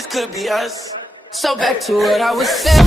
this could be us. So back to what I was saying.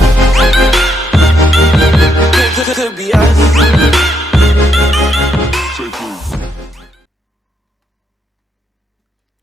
Could, could, could be us.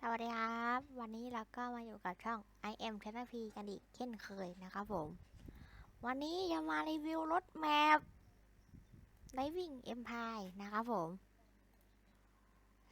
สวัสดีครับ วันนี้เราก็มาอยู่กับช่อง I am t e n p กันอีกเช่นเคยนะครับผม วันนี้จะมารีวิวรถแมพ Living Empire นะครับผม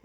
เ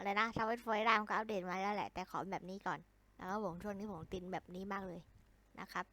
อะไรนะชาวเวทฟอยรามก็อัปเดตมาแล้วแหละ แต่ขอแบบนี้ก่อนนะครับผมช่วงนี้ผมตินแบบนี้มากเลยนะครับ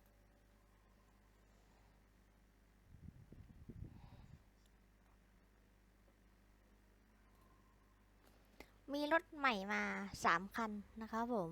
มีรถใหม่มาสามคันนะครับผม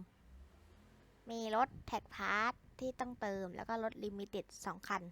มีรถแท็กพาร์ทที่ต้องเติม แล้วก็รถลิมิเต็ดสองคัน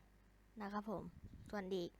นะครับผม ส่วนดีก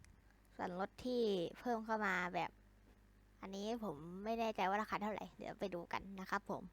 ส่วนรถที่เพิ่มเข้ามาแบบ อันนี้ผมไม่แน่ใจว่าราคาเท่าไหร่ เดี๋ยวไปดูกันนะครับผม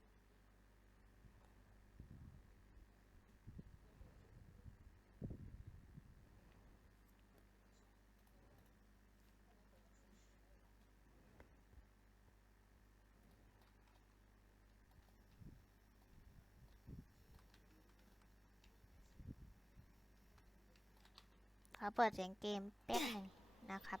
ขอเปิดเสียงเกมแป๊บหนึ่ง นะครับ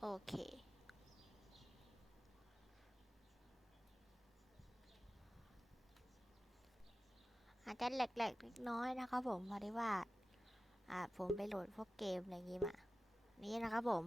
โอเคอาจจะแหลกๆเล็กน้อยนะครับผมพราะที่ว่า อ่า ผมไปโหลดพวกเกมอะไรอย่างงี้มา นี่นะครับผม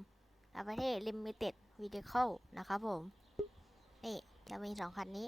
เอาไปที่ Limited Vehicle นะครับผม นี่จะมีสองคันนี้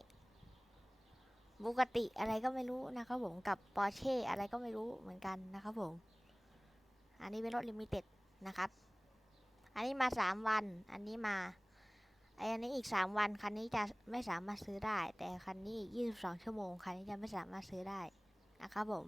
บุกติอะไรก็ไม่รู้นะครับผมกับปอร์เช่อะไรก็ไม่รู้เหมือนกันนะครับผม อันนี้เป็นรถลิมิเต็ดนะครับ อันนี้มาสามวัน อันนี้มาไออันนี้อีกสามวันคันนี้จะไม่สามารถซื้อได้ แต่คันนี้ยี่สิบสองชั่วโมงคันนี้จะไม่สามารถซื้อได้นะครับผม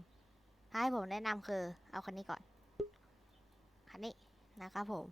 ถ้าให้ผมแนะนำคือเอาคันนี้ก่อน คันนี้นะครับผม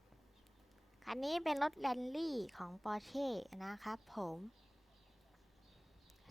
คันนี้เป็นรถแรนลี่ของปอร์เช่นะครับผม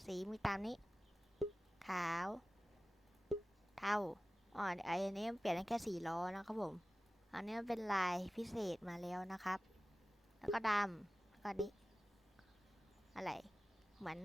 สีมีตามนี้ ขาว เทาอ๋อไอันนี้มันเปลี่ยนได้แค่สี่ล้อนะครับผม อันนี้มันเป็นลายพิเศษมาแล้วนะครับ แล้วก็ดำแล้วก็นี้ อะไร เหมือน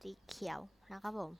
สีเขียวนะครับผม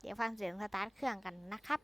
เดี๋ยวฟังเสียงสตาร์ทเครื่องกันนะครับ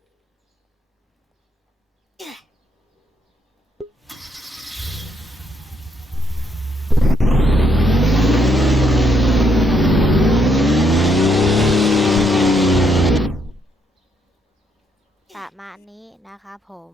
มาณนี้นะคะผม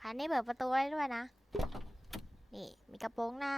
คันนี้เปิดประตูได้ด้วยนะ นี่มีกระโปรงหน้า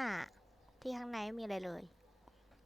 ที่ข้างในไม่มีอะไรเลย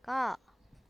ก็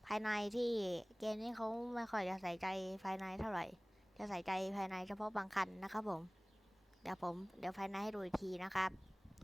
ภายในที่เกมนี้เขาไม่ค่อยจะใส่ใจภายในเท่าไหร่ จะใส่ใจภายในเฉพาะบางคันนะครับผม เดี๋ยวผมเดี๋ยวภายในให้ดูอีกทีนะครับ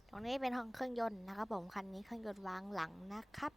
ตรงนี้เป็นห้องเครื่องยนต์นะครับผมคันนี้เครื่องยนต์วางหลังนะครับ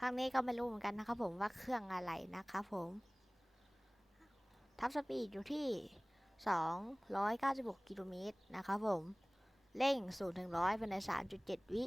ข้างนี้ก็ไม่รู้เหมือนกันนะครับผมว่าเครื่องอะไรนะครับผม ทับสปีดอยู่ที่ 296 กิโลเมตรนะครับผม เร่ง 0 ถึง 100ภายใน 3.7 วิ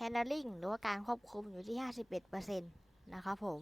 handling หรือว่าการควบคุมอยู่ที่ 51%นะครับผม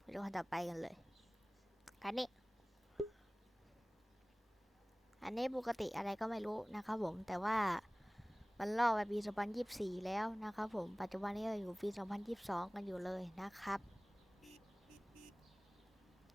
ไปดูคันต่อไปกันเลยคันนี้ อันนี้ปกติอะไรก็ไม่รู้นะครับผม แต่ว่ามันล่อไปปี 2024 แล้วนะครับผม ปัจจุบันนี้เราอยู่ปี 2022 กันอยู่เลยนะครับ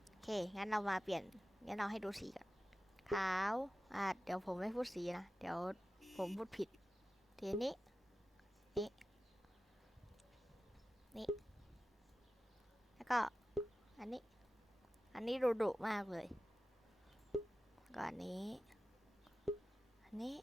โอเค งั้นเรามาเปลี่ยน งั้นเราให้ดูสีกันขาวอ่าเดี๋ยวผมไม่พูดสีนะ เดี๋ยวผมพูดผิด ทีนี้ นี่ นี่ แล้วก็ อันนี้ อันนี้ดุดุมากเลยก่อนนี้ อันนี้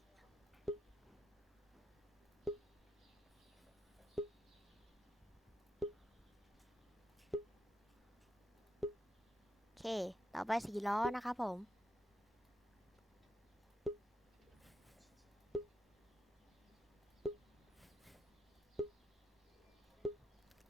เค ต่อไปสีล้อนะครับผม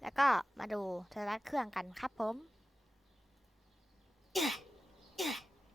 แล้วก็มาดูสตาร์ทเครื่องกันครับผม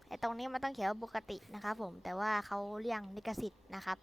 ไอตรงนี้มันต้องเขียนว่าปกตินะครับผมแต่ว่าเขาเรียงลิขสิทธิ์นะครับ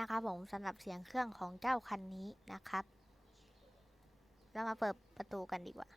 นะครับผมสำหรับเสียงเครื่องของเจ้าคันนี้นะครับ เรามาเปิดประตูกันดีกว่า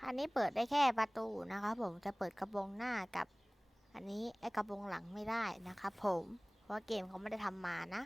คันนี้เปิดได้แค่ประตูนะครับผมจะเปิดกระโปรงหน้ากับ อันนี้ไอ้กระโปรงหลังไม่ได้นะครับผมเพราะเกมเขาไม่ได้ทำมานะ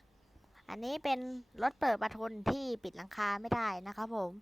อันนี้เป็นรถเปิดประทุนที่ปิดหลังคาไม่ได้นะครับผม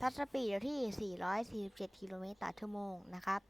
ทัชสปีดอยู่ที่ 447 กิโลเมตรต่อชั่วโมงนะครับ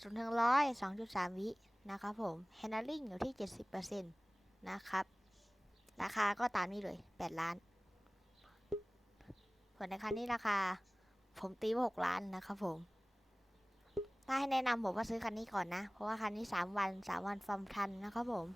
ศูนย์ถึงร้อย2.3 วิ นะครับผมแฮนด์ลิงอยู่ที่ 70%นะครับ ราคาก็ตามนี้เลย 8 ล้าน ส่วนในคันนี้ราคา ผมตีว่า6ล้านนะครับผม ถ้าให้แนะนำผมว่าซื้อคันนี้ก่อนนะ เพราะว่าคันนี้ 3 วัน 3 วันฟาร์มทันนะครับผม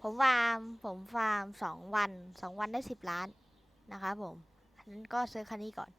ผมฟาร์มผมฟาร์ม 2 วัน 2 วันได้ 10 ล้านนะครับผมอันนั้นก็ซื้อคันนี้ก่อน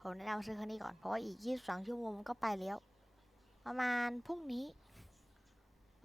ผมแนะนำซื้อคันนี้ก่อน เพราะว่าอีก 22 ชั่วโมงมันก็ไปแล้ว ประมาณพรุ่งนี้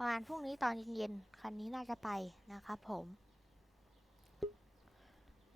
ประมาณพรุ่งนี้ตอนเย็นๆ คันนี้น่าจะไปนะครับผม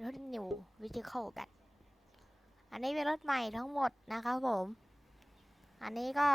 รถนิววิจิโคกัน อันนี้เป็นรถใหม่ทั้งหมดนะครับผม อันนี้ก็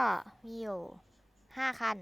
มีอยู่ห้าคัน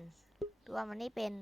รวมันนี้เป็น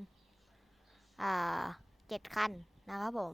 เจ็ดคันนะครับผม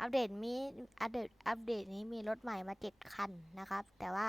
อัปเดตมีอัปเดตอัปเดตนี้มีรถใหม่มาเจ็ดคันนะครับ แต่ว่า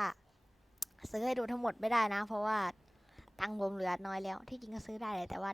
ซื้อให้ดูทั้งหมดไม่ได้นะ เพราะว่าตังค์ผมเหลือน้อยแล้ว ที่จริงก็ซื้อได้แหละแต่ว่า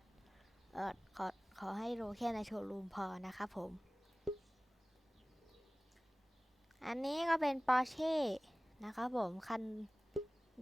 เออขอขอให้ดูแค่ในโชว์รูมพอนะครับผม อันนี้ก็เป็นปอร์เช่นะครับผม คัน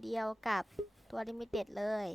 เดียวกับตัวลิมิเต็ดเลย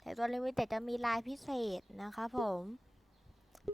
แต่ตัวลิมิเต็ดจะมีลายพิเศษนะครับผม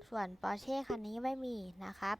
ส่วนปอร์เช่คันนี้ไม่มีนะครับ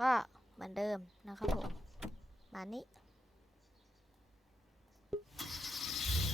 ก็เหมือนเดิมนะครับผม มานี้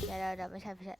เดี๋ยวเดี๋ยวเดี๋ยวไม่ใช่ไม่ใช่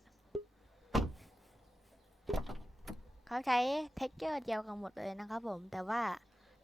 เขาใช้เท็กเจอร์เดียวกันหมดเลยนะครับผม แต่ว่า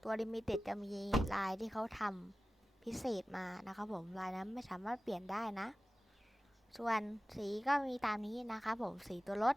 ตัวลิมิเต็ดจะมีลายที่เขาทำพิเศษมานะครับผมลายนั้นไม่สามารถเปลี่ยนได้นะ ส่วนสีก็มีตามนี้นะครับผมสีตัวรถ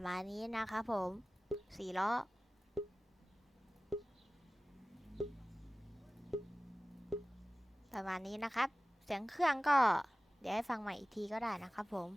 ประมาณนี้นะครับผมสี่ล้อ ประมาณนี้นะครับ เสียงเครื่องก็ เดี๋ยวให้ฟังใหม่อีกทีก็ได้นะครับผม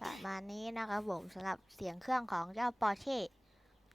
ประมาณนี้นะครับผมสำหรับเสียงเครื่องของเจ้า Porsche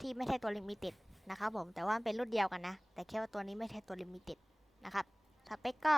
ที่ไม่ใช่ตัวลิมิเต็ดนะครับผมแต่ว่าเป็นรุ่นเดียวกันนะ แต่แค่ว่าตัวนี้ไม่ใช่ตัวลิมิเต็ดนะครับสเปคก็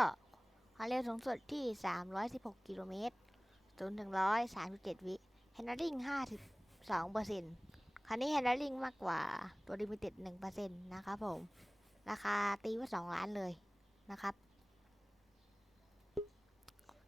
ความเร็วสูงสุดที่ 316 กิโลเมตรจนถึง137วิ handling 52เปอร์เซ็นต์คันนี้ handling มากกว่าตัวลิมิเต็ด1เปอร์เซ็นต์นะครับผม ราคาตีว่า2ล้านเลยนะครับ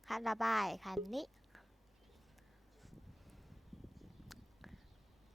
คันระบายคันนี้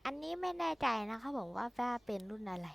อันนี้ไม่แน่ใจนะครับผมว่าว่าเป็นรุ่นอะไร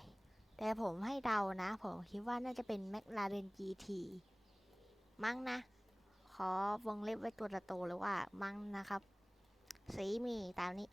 แต่ผมให้เดานะ ผมคิดว่าน่าจะเป็น McLaren GT มั้งนะ ขอวงเล็บไว้ตัวโตเลยว่ามั้งนะครับ สีมีตามนี้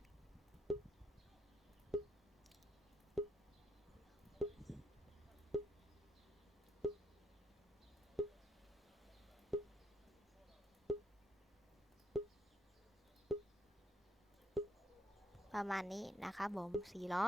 ประมาณนี้นะครับผมสี่ล้อ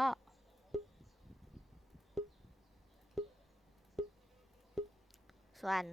ส่วน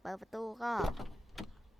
เปิดประตูก็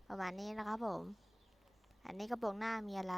ประมาณนี้นะครับผม อันนี้กระโปรงหน้ามีอะไร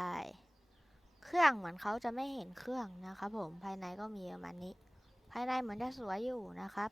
เครื่องเหมือนเขาจะไม่เห็นเครื่องนะครับผม ภายในก็มีประมาณนี้ ภายในเหมือนจะสวยอยู่นะครับ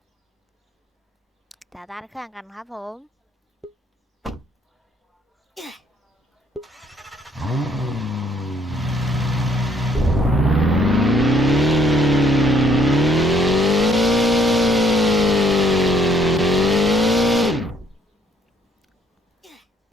จะตัดเครื่องกันครับผม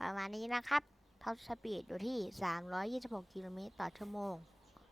ประมาณนี้นะครับท็อป สปีดอยู่ที่ 326 กิโลเมตรต่อชั่วโมง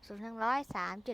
สูงถึง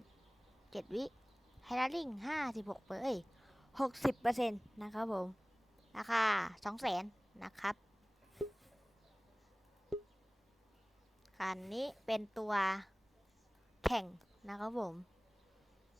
103.7 วิไฮดรลิง56เปอร์เอ้ย60เปอร์เซ็นต์นะครับผม ราคา200,000นะครับ คันนี้เป็นตัวแข่งนะครับผม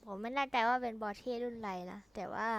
ผมไม่แน่ใจว่าเป็นบอร์เช่รุ่นอะไรนะ แต่ว่า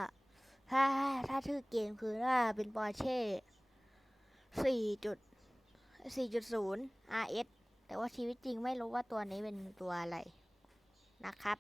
ถ้าถ้าชื่อเกมคือว่าเป็นบอร์เช่สี่ 4.0 RS แต่ว่าชีวิตจริงไม่รู้ว่าตัวนี้เป็นตัวอะไรนะครับ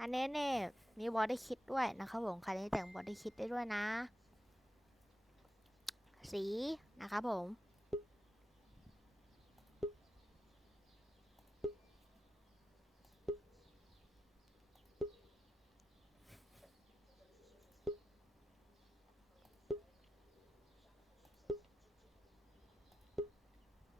อันนี้เนี่ยมีบอดี้คิดด้วยนะครับผมคันนี้แต่งบอดี้คิดได้ด้วยนะ สีนะครับผม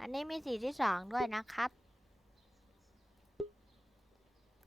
อั นี้มีสีที่สองด้วยนะครับ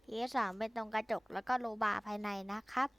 สีที่สองเป็นตรงกระจกแล้วก็โลบาร์ภายในนะครับ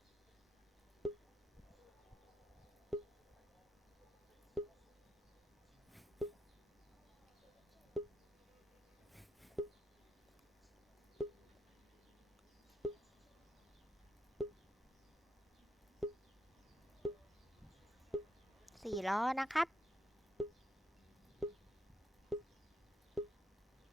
สี่ล้อนะครับ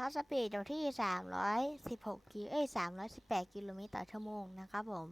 ท็อปสปีดอยู่ที่ 316กิเอ้ย318 กิโลเมตรต่อชั่วโมงนะครับผม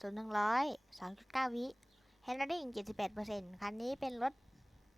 ส่วน100 2.9วิแฮนด์ดิ้ง78%คันนี้เป็นรถ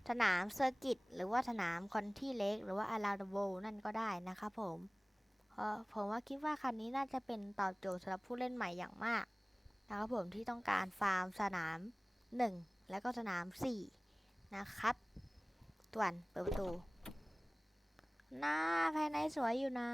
สนามเซอร์กิตหรือว่าสนามคอนที่เล็ก หรือว่า around the world นั่นก็ได้นะครับผมเออผมว่าคิดว่าคันนี้น่าจะเป็นตอบโจทย์สำหรับผู้เล่นใหม่อย่างมากนะครับผมที่ต้องการฟาร์มสนาม 1 แล้วก็สนาม 4 นะครับต่วนเปิดประตู หน้าภายในสวยอยู่นะ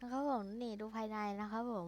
นะครับผมนี่ดูภายในนะครับผม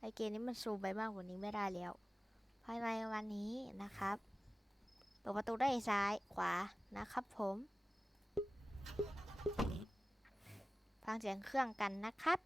ไอเกมนี้มันซูมไปมากกว่านี้ไม่ได้แล้ว ภายในวันนี้นะครับเปิดประตูได้ซ้ายขวานะครับผมฟังเสียงเครื่องกันนะครับ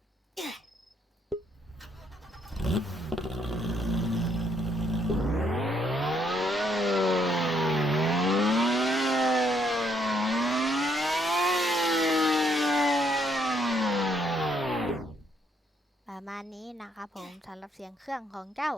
นะครับผมสำหรับเสียงเครื่องของเจ้า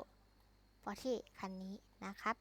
ปอร์ชี่คันนี้นะครับ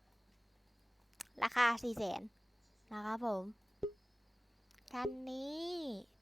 ราคา4 0 0แสนนะครับผม คันนี้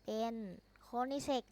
เป็นโคนิเซก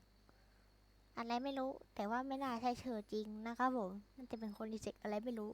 อะไรไม่รู้ แต่ว่าไม่น่าใช่เชอจริงนะครับผมมันจะเป็นโคนิเซกอะไรไม่รู้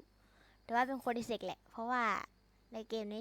แต่ว่าเป็นโคนิเซกแหละ เพราะว่าในเกมนี้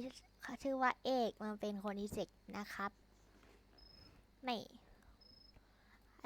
ชื่อว่าเอกมันเป็นโคนิเซกนะครับนี่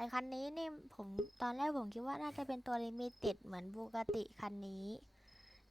ไอคันนี้นี่ผมตอนแรกผมคิดว่าน่าจะเป็นตัวลิมิเต็ดเหมือนบูกติคันนี้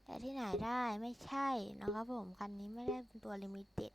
แต่ที่ไหนได้ไม่ใช่นะครับผมคันนี้ไม่ได้เป็นตัวลิมิเต็ด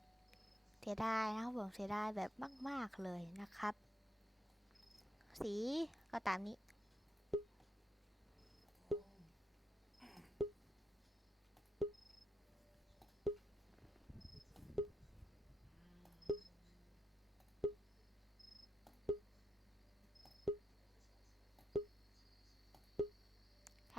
เสียดายนะครับผมเสียดายแบบมาก ๆ เลยนะครับ สีก็ตามนี้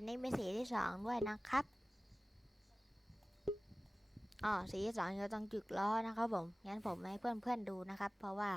คันนี้เป็นสีที่สองด้วยนะครับอ๋อสีที่สองจะต้องจุกล้อนะครับผมงั้นผมให้เพื่อนเพื่อนๆดูนะครับ เพราะว่า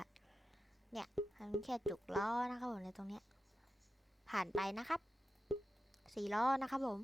เนี่ยมันแค่จุกล้อนะครับผมในตรงเนี้ย ผ่านไปนะครับสีล้อนะครับผม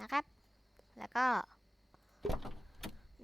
นะครับ แล้วก็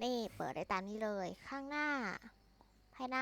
นี่เปิดได้ตามนี้เลย ข้างหน้า ภายใน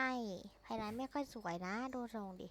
ภายในไม่ค่อยสวยนะ ดูทรงดิ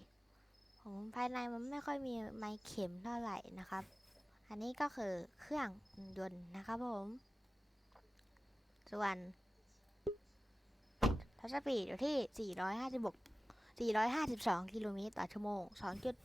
ผมภายในมันไม่ค่อยมีไม้เข็มเท่าไหร่นะครับ อันนี้ก็คือเครื่องยนต์นะครับผม ส่วนทัชสปีดอยู่ที่ 456 452 กิโลเมตรต่อชั่วโมง2จุด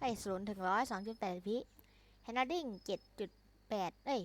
ไอ้0ถึง100 2.8วิแฮนดิ้ง7.8 เอ้ย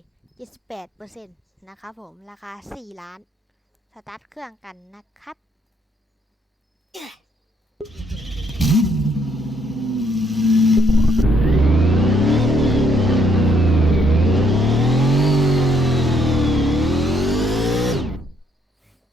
78เปอร์เซ็นต์นะครับผม ราคา 4 ล้าน สตาร์ทเครื่องกันนะครับ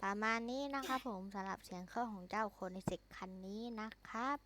ประมาณ นะครับผมสำหรับเสียงเครื่องของเจ้าโคนิเซกคันนี้นะครับ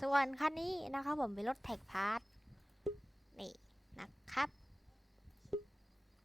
ส่วนคันนี้นะครับผมเป็นรถแท็กพาร์ทนี่นะครับ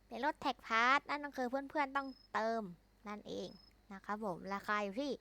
เป็นรถแท็กพาร์ทนั่นก็คือเพื่อนๆต้องเติมนั่นเองนะครับผมราคาอยู่ที่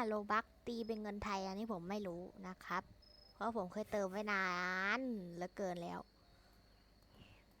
125 โลบัคตีเป็นเงินไทยอันนี้ผมไม่รู้นะครับ เพราะผมเคยเติมไว้นานเหลือเกินแล้ว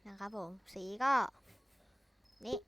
นะครับผมสีก็นี่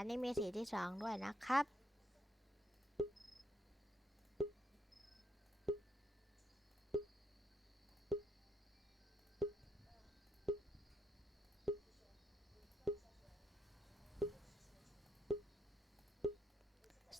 อันนี้มีสีที่สองด้วยนะครับ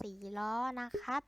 สีล้อนะครับ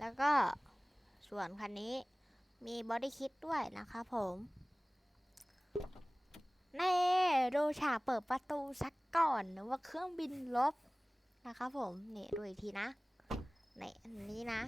แล้วก็ส่วนคันนี้มีบอดี้คิดด้วยนะครับผม น่ดูฉากเปิดประตูสักก่อนนะว่าเครื่องบินลบนะครับผมนี่ดูอีกทีนะนี่อันนี้นะ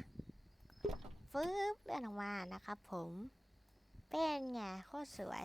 ฟืบเลื่อนออกมานะครับผมเป็นไงโคตรสวย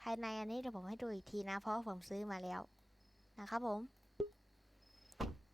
ภายในอันนี้เดี๋ยวผมให้ดูอีกทีนะ เพราะผมซื้อมาแล้วนะครับผม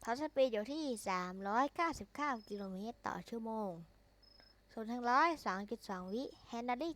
ท็อปสปีดอยู่ที่ 399 กิโลเมตรต่อชั่วโมงส่วนทางร้อย2.2 วิแฮนด์ดิ้ง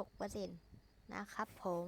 96%นะครับผม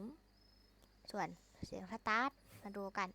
ส่วนเสียงสตาร์ทมาดูกัน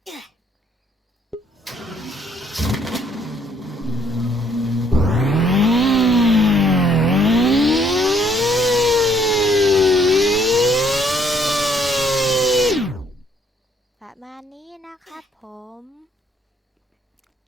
ประมาณนี้นะครับผม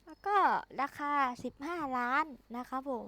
แล้วก็ราคา 15 ล้านนะครับผม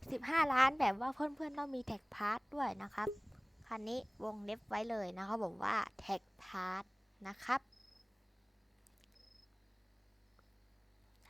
15 ล้านแบบว่าเพื่อนๆต้องมีแท็กพาร์ทด้วยนะครับ คันนี้วงเล็บไว้เลยนะครับผมว่าแท็กพาร์ทนะครับ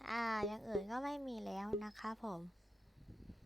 อ่าอย่างอื่นก็ไม่มีแล้วนะครับผม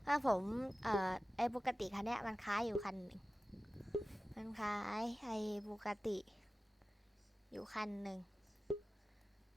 ถ้าผมเอ่อไอปกติคันเนี้ยมันค้ายอยู่คันหนึ่งมันค้ายไอปกติ อยู่คันหนึ่ง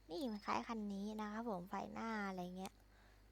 นี่มันคล้ายคันนี้นะครับผมไฟหน้าอะไรเงี้ย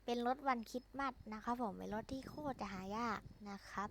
เป็นรถวันคิดมัดนะครับผมเป็นรถที่โคตรจะหายากนะครับ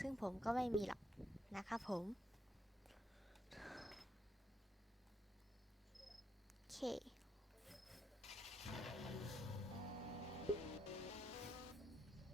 ซึ่งผมก็ไม่มีหรอกนะครับผมโอเค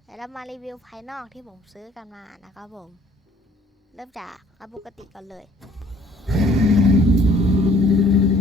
เดี๋ยวเรามารีวิวภายนอกที่ผมซื้อกันมานะครับผม เริ่มจากอันปกติก่อนเลย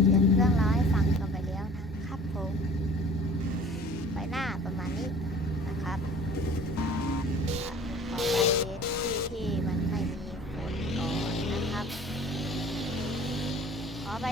เสียงเครื่องร้อยฟังกันไปแล้วนะครับผม ไฟหน้าประมาณนี้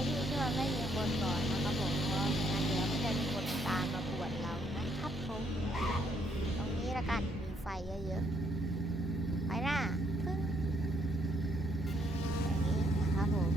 ที่ที่มันไม่มีคนก่อนนะครับผมเพราะไม่งั้นเดี๋ยวไม่ได้มีคนตามมาปวดเรานะครับผมตรงนี้ละกันมีไฟเยอะๆไฟหน้าปึ้งอย่างนี้นะครับผม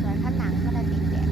ส่วนข้างหลังก็จะติดแบบ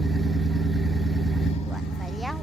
ส่วนไฟเลี้ยว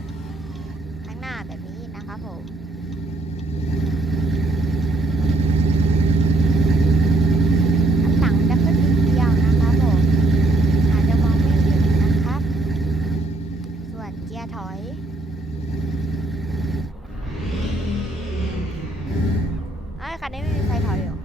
ข้างหน้าแบบนี้นะครับผม ข้างหลังจะขึ้นนิดเดียวนะครับผม อาจจะมองไม่เห็นนะครับ ส่วนเกียร์ถอย เอ้ยคันนี้ไม่มีไฟถอยเหรอ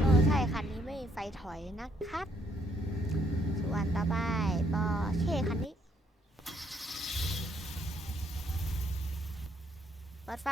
เออใช่คันนี้ไม่มีไฟถอยนะครับ ส่วนต่อไปปอร์เช่คันนี้เปิ ดไฟ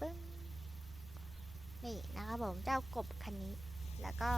ปึ้งนี่นะครับผมเจ้ากบคันนี้ แล้วก็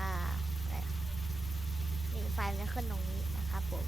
อ่าไรอะนี่ไฟมันจะขึ้นตรงนี้นะครับผม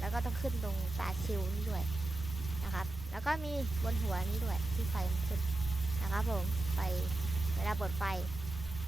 แล้วก็ต้องขึ้นตรงตาชิวนี่ด้วยนะครับ แล้วก็มีบนหัวนี้ด้วยที่ไฟมันขึ้นนะครับผมไฟเวลาเปิดไฟ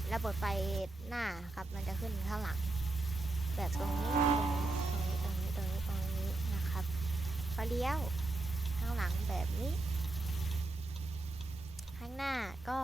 เวลาเปิดไฟหน้าครับ มันจะขึ้นข้างหลัง แบบตรงนี้ตรงนี้ตรงนี้ตรงนี้ตรงนี้นะครับไฟเลี้ยวางหลังแบบนี้ ข้างหน้าก็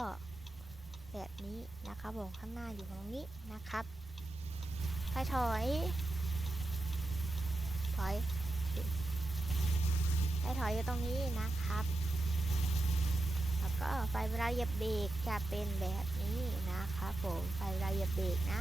แบบนี้นะครับผมข้างหน้าอยู่ตรงนี้นะครับไฟถอย ถอยไฟถอยอยู่ตรงนี้นะครับ แล้วก็ไฟเวลาเหยียบเบรกจะเป็นแบบนี้นะครับผมไฟเวลาเหยียบเบรกนะ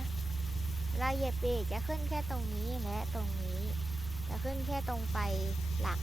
เวลาเหยียบเบรกจะขึ้นแค่ตรงนี้และตรงนี้ จะขึ้นแค่ตรงไฟหลัก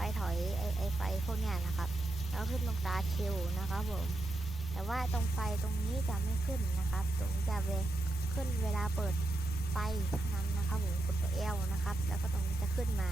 ไฟถอยไอไอไฟพวกเนี้ยนะครับแล้วขึ้นลงตาชิวนะครับผมแต่ว่าตรงไฟตรงนี้จะไม่ขึ้นนะครับ ตรงจะเวขึ้นเวลาเปิดไฟนั้นนะครับผมกดตัวเอลนะครับ แล้วก็ตรงนี้จะขึ้นมา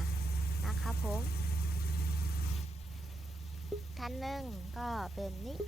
นะครับผมขั้นหนึ่งก็เป็นนี้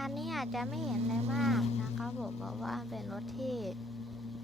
อันนี้อาจจะไม่เห็นเลยมากนะครับผมเพราะว่าเป็นรถที่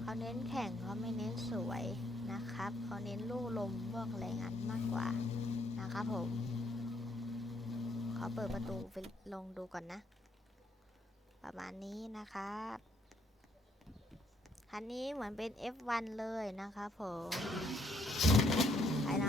เขาเน้นแข่งเขาไม่เน้นสวยนะครับ เขาเน้นลู่ลมพวกอะไรงั้นมากกว่านะครับผม ขอเปิดประตูไปลงดูก่อนนะ ประมาณนี้นะครับคันนี้เหมือนเป็น F1 เลยนะครับผมภายใน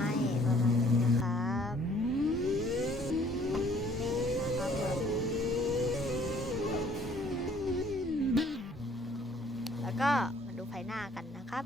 ฟหน้ากันนะครับ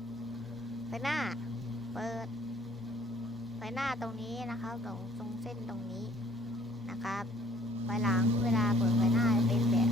ไฟหน้า เปิด ไฟหน้าตรงนี้นะครับตรงตรงเส้นตรงนี้นะครับไฟหลังเวลาเปิดไฟหน้าเป็นแบบ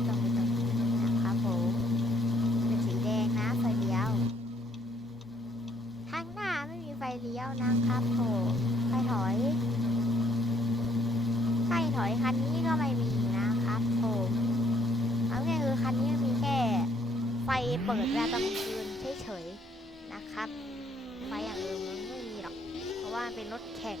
เป็นรถแข่ง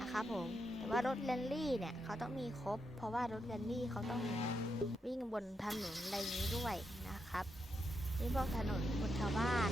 นะครับผมแต่ว่ารถแรลลี่เนี่ยเขาต้องมีครบ เพราะว่ารถแรลลี่เขาต้องวิ่งบนถนนอะไรนี้ด้วยนะครับนี่พวกถนนบนชาวบ้าน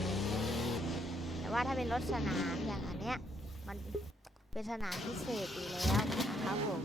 แต่ว่าถ้าเป็นรถสนามอย่างอันเนี้ยมันเป็นสนามพิเศษอยู่แล้วนะครับผม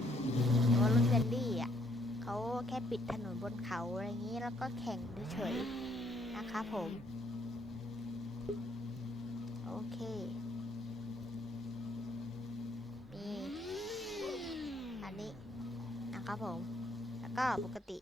แต่ว่ารถแรลลี่อะเขาแค่ปิดถนนบนเขาอะไรนี้แล้วก็แข่งเฉยๆนะครับผม โอเค มีอันนี้นะ ครับผม แล้วก็ปกติ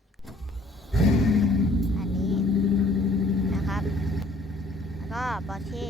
อันนี้นะครับ แล้วก็บอเช่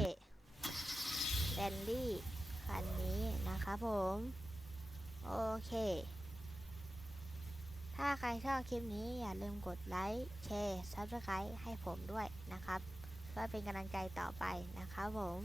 แบนลี่คันนี้นะครับผม โอเค ถ้าใครชอบคลิปนี้อย่าลืมกดไลค์แชร์ซับสไครต์ให้ผมด้วยนะครับเพื่อเป็นกำลังใจต่อไปนะครับผม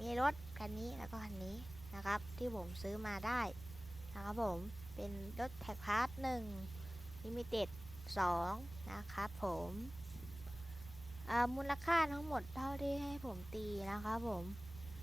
มีรถคันนี้แล้วก็คันนี้นะครับ ที่ผมซื้อมาได้นะครับผม เป็นรถแท็กพาร์ทหนึ่งลิมิเต็ดสองนะครับผมมูลค่าทั้งหมดเท่าที่ให้ผมตีนะครับผม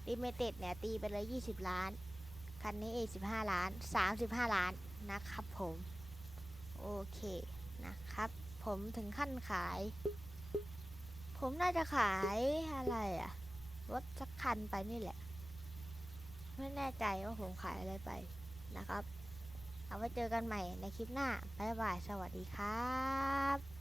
ลิมิเต็ดเนี่ยตีไปเลย 20 ล้าน คันนี้เอ15 ล้าน 35 ล้านนะครับผม โอเคนะครับ ผมถึงขั้นขาย ผมน่าจะขายอะไรอะรถสักคันไปนี่แหละ ไม่แน่ใจว่าผมขายอะไรไปนะครับ เอาไว้เจอกันใหม่ในคลิปหน้าบ๊ายบายสวัสดีครับ